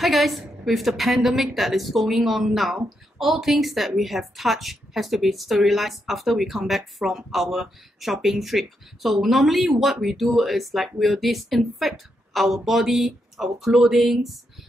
Hi guys, with the pandemic that is going on now, all things that we have touched has to be sterilized after we come back from our shopping trip. So normally what we do is like we'll disinfect our body, our clothing,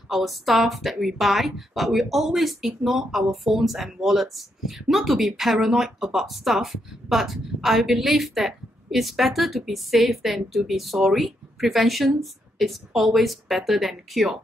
our stuff that we buy, but we always ignore our phones and wallets. Not to be paranoid about stuff, but I believe that it's better to be safe than to be sorry. Prevention is always better than cure.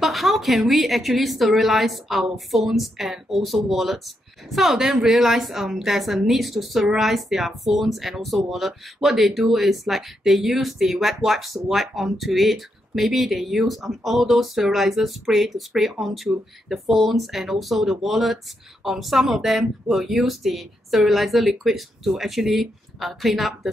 But how can we actually sterilize our phones and also wallets? Some of them realize um, there's a need to sterilize their phones and also wallet. What they do is like they use the wet wipes to wipe onto it. Maybe they use um, all those sterilizer spray to spray onto the phones and also the wallets. Um, some of them will use the sterilizer liquids to actually uh, clean up the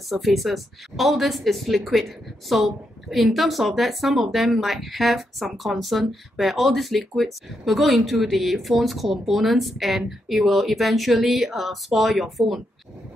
surfaces. All this is liquid. So in terms of that, some of them might have some concern where all these liquids will go into the phone's components and it will eventually uh, spoil your phone.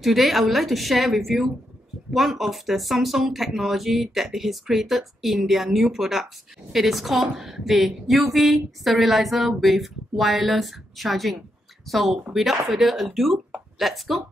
Today, I would like to share with you one of the Samsung technology that has created in their new products. It is called the UV sterilizer with wireless charging. So without further ado, let's go.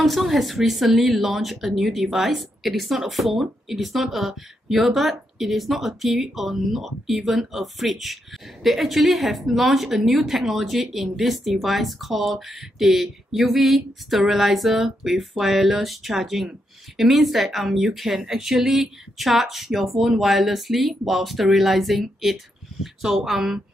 Samsung has recently launched a new device. It is not a phone, it is not a earbud, it is not a TV or not even a fridge. They actually have launched a new technology in this device called the UV sterilizer with wireless charging. It means that um, you can actually charge your phone wirelessly while sterilizing it. So um,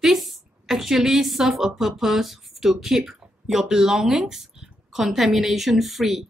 this actually serve a purpose to keep your belongings contamination free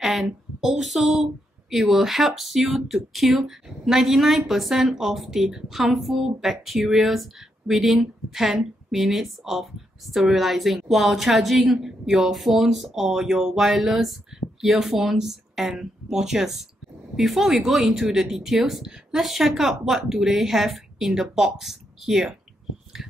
and also it will helps you to kill 99% of the harmful bacteria within 10 minutes of sterilizing while charging your phones or your wireless earphones and watches. Before we go into the details, let's check out what do they have in the box here.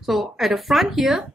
So at the front here,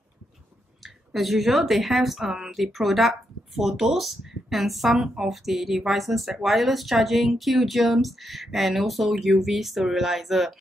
as usual, they have um, the product photos and some of the devices like wireless charging, kill germs, and also UV sterilizer.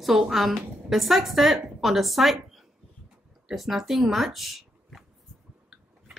So um, besides that, on the side, there's nothing much.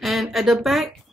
And at the back,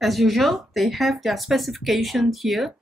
as usual, they have their specifications here.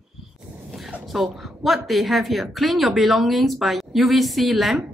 So what they have here, clean your belongings by UVC lamp,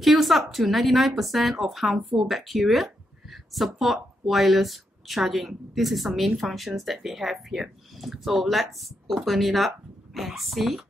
kills up to 99% of harmful bacteria, support wireless charging. This is the main functions that they have here. So let's open it up and see.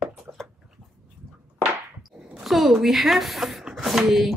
So we have the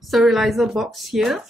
sterilizer box here.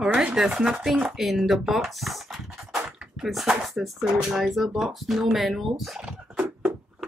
Alright, there's nothing in the box besides the sterilizer box, no manuals.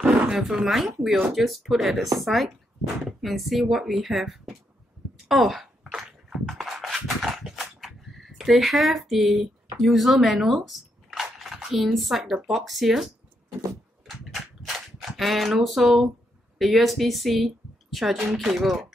Never mind, we'll just put at the side and see what we have. Oh, they have the user manuals inside the box here and also the USB-C charging cable.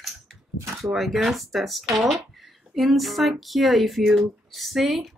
So I guess that's all. Inside here, if you see,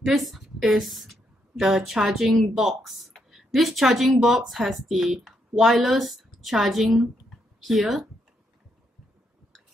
this is the charging box. This charging box has the wireless charging here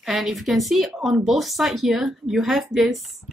and if you can see on both sides here you have this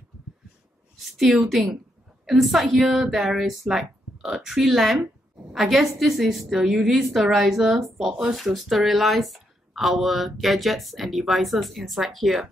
steel thing. Inside here there is like a tree lamp. I guess this is the UV sterilizer for us to sterilize our gadgets and devices inside here.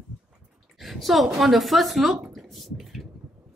So on the first look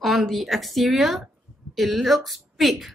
on the exterior it looks big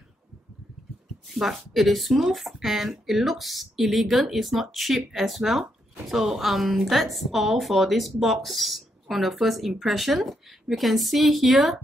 but it is smooth and it looks elegant. It's not cheap as well so um, that's all for this box on the first impression. You can see here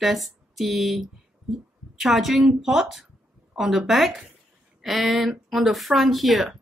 there's the charging port on the back and on the front here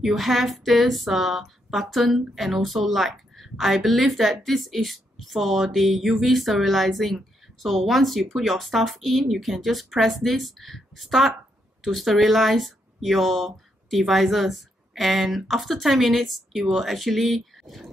you have this uh, button and also light. I believe that this is for the UV sterilizing. So once you put your stuff in, you can just press this, start to sterilize your devices and after 10 minutes it will actually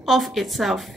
off itself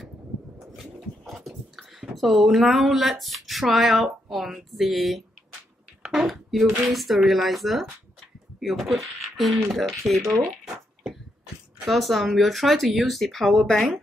So now let's try out on the UV sterilizer. We'll put in the cable because um, we'll try to use the power bank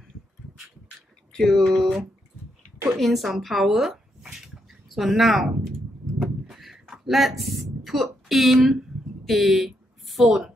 to put in some power. So now let's put in the phone.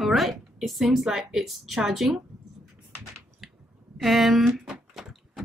Alright, it seems like it's charging. And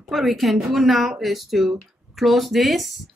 what we can do now is to close this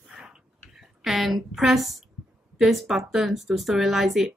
and press these buttons to sterilize it.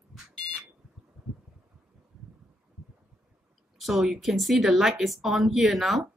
So you can see the light is on here now.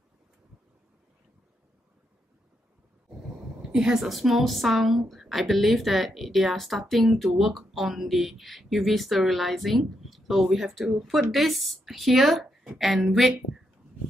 It has a small sound. I believe that they are starting to work on the UV sterilizing. So we have to put this here and wait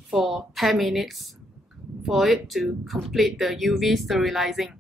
for 10 minutes for it to complete the UV sterilizing.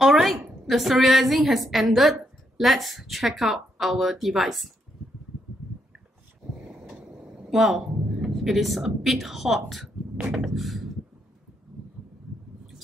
Alright, the sterilizing has ended. Let's check out our device. Wow, it is a bit hot.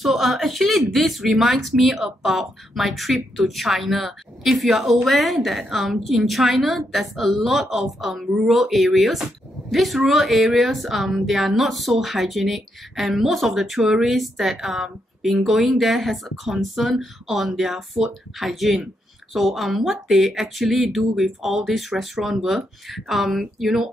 So uh, actually this reminds me about my trip to China. If you are aware that um, in China, there's a lot of um, rural areas. These rural areas, um, they are not so hygienic and most of the tourists that um, been going there has a concern on their food hygiene. So um, what they actually do with all these restaurant work, um, you know,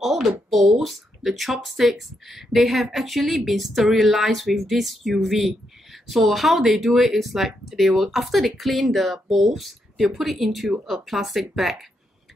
all the bowls, the chopsticks, they have actually been sterilized with this UV. So how they do it is like they will after they clean the bowls, they'll put it into a plastic bag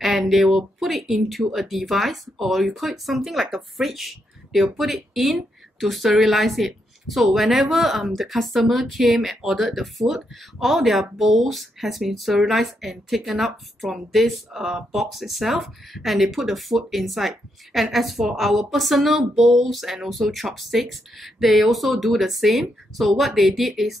and they will put it into a device or you call it something like a fridge. They'll put it in to sterilize it. So whenever um, the customer came and ordered the food, all their bowls has been sterilized and taken out from this uh, box itself and they put the food inside. And as for our personal bowls and also chopsticks, they also do the same. So what they did is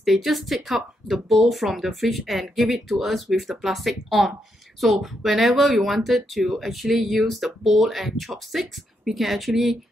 they just take out the bowl from the fridge and give it to us with the plastic on. So whenever we wanted to actually use the bowl and chopsticks, we can actually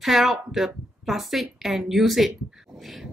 tear out the plastic and use it.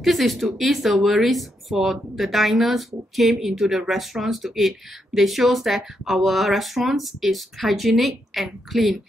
This is to ease the worries for the diners who came into the restaurants to eat. This shows that our restaurants is hygienic and clean.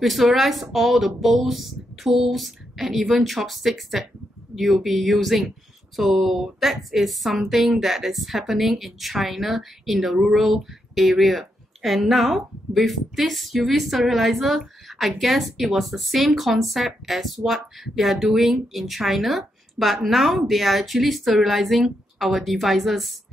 We sterilize all the bowls, tools, and even chopsticks that you'll be using. So that is something that is happening in China in the rural area. And now with this UV sterilizer, I guess it was the same concept as what they are doing in China, but now they are actually sterilizing our devices.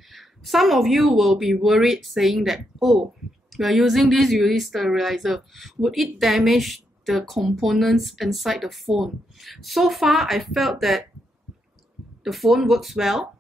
Some of you will be worried saying that, oh, we are using this UV sterilizer. Would it damage the components inside the phone? So far, I felt that the phone works well.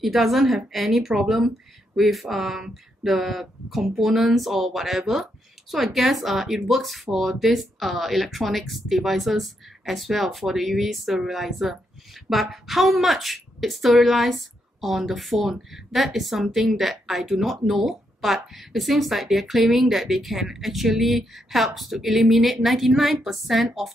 It doesn't have any problem with um, the components or whatever. So I guess uh, it works for this uh, electronics devices as well for the UV sterilizer. But how much it sterilizes on the phone, that is something that I do not know but it seems like they're claiming that they can actually helps to eliminate 99% of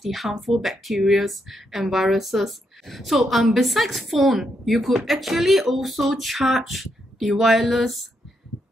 the harmful bacteria and viruses. So um, besides phone, you could actually also charge the wireless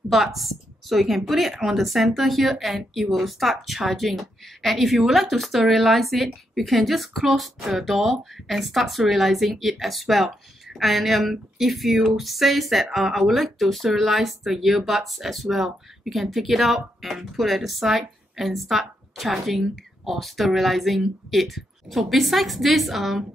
buds. So you can put it on the center here and it will start charging. And if you would like to sterilize it you can just close the door and start sterilizing it as well. And um, if you say that uh, I would like to sterilize the earbuds as well you can take it out and put at the side and start charging or sterilizing it. So besides these um,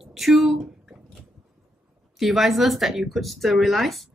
two devices that you could sterilize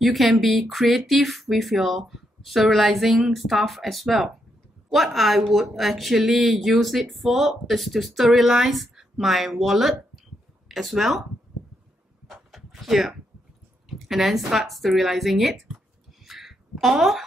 you can be creative with your sterilizing stuff as well. What I would actually use it for is to sterilize my wallet as well. Here. And then start sterilizing it. Or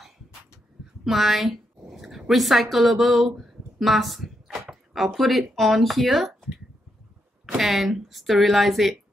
my recyclable mask. I'll put it on here and sterilize it.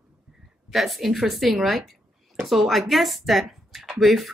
That's interesting, right? So I guess that with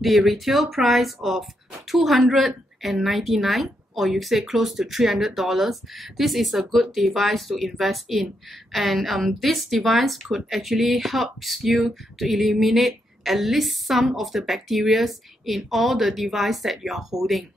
the retail price of 299 or you say close to $300, this is a good device to invest in. And um, this device could actually helps you to eliminate at least some of the bacteria in all the device that you are holding.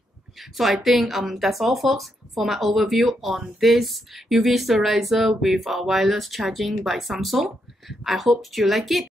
So I think um, that's all folks for my overview on this UV sterilizer with uh, wireless charging by Samsung. I hope you like it